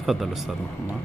تفضل أستاذ محمد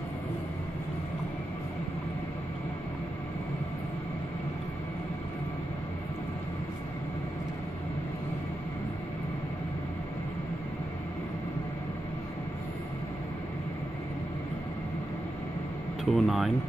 two nine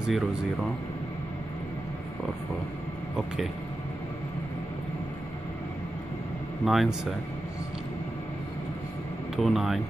zero zero four four okay nine six two nine.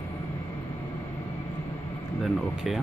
Then okay.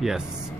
Yes.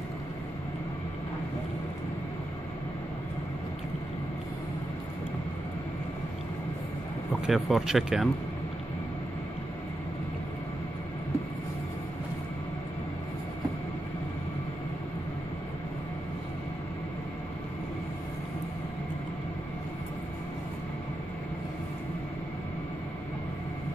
Okay for check-in